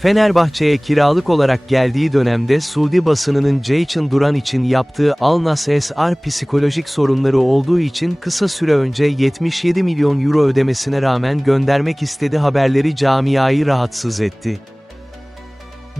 Fenerbahçe'ye kiralık olarak geldiği dönemde Suudi basınının Ceyhun Duran için yaptığı Al Nassr psikolojik sorunları olduğu için kısa süre önce 77 milyon euro ödemesine rağmen göndermek istedi haberleri camiayı rahatsız etti.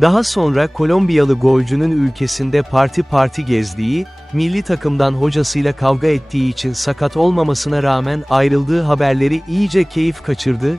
Daha sonra Kolombiyalı golcünün ülkesinde parti parti gezdiği, milli takımdan hocasıyla kavga ettiği için sakat olmamasına rağmen ayrıldığı haberleri iyice keyif kaçırdı,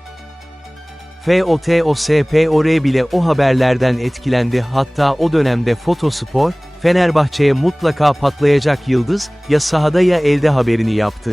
FOTOSPOR bile o haberlerden etkilendi hatta o dönemde Fotospor, Fenerbahçe'ye mutlaka patlayacak yıldız, ya sahada ya elde haberini yaptı.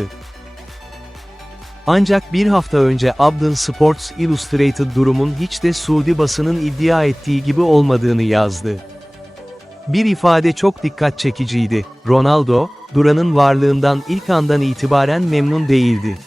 Ancak bir hafta önce Abdın Sports Illustrated durumun hiç de Suudi basının iddia ettiği gibi olmadığını yazdı. Bir ifade çok dikkat çekiciydi. Ronaldo, Duran'ın varlığından ilk andan itibaren memnun değildi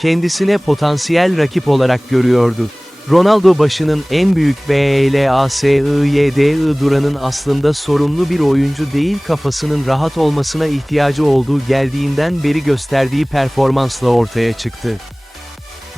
kendisine potansiyel rakip olarak görüyordu. Ronaldo başının en büyük BLASIYDI Duran'ın aslında sorumlu bir oyuncu değil kafasının rahat olmasına ihtiyacı olduğu geldiğinden beri gösterdiği performansla ortaya çıktı.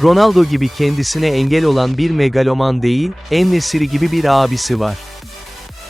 Ronaldo gibi kendisine engel olan bir megaloman değil, en nesiri gibi bir abisi var.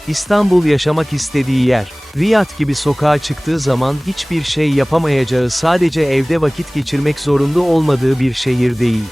İstanbul yaşamak istediği yer. Riyad gibi sokağa çıktığı zaman hiçbir şey yapamayacağı sadece evde vakit geçirmek zorunda olmadığı bir şehir değil.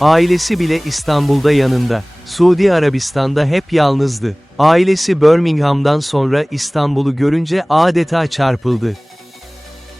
Ailesi bile İstanbul'da yanında. Suudi Arabistan'da hep yalnızdı. Ailesi Birmingham'dan sonra İstanbul'u görünce adeta çarpıldı.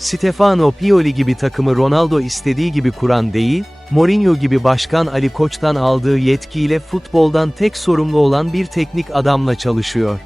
Stefano Pioli gibi takımı Ronaldo istediği gibi kuran değil, Mourinho gibi başkan Ali Koç'tan aldığı yetkiyle futboldan tek sorumlu olan bir teknik adamla çalışıyor.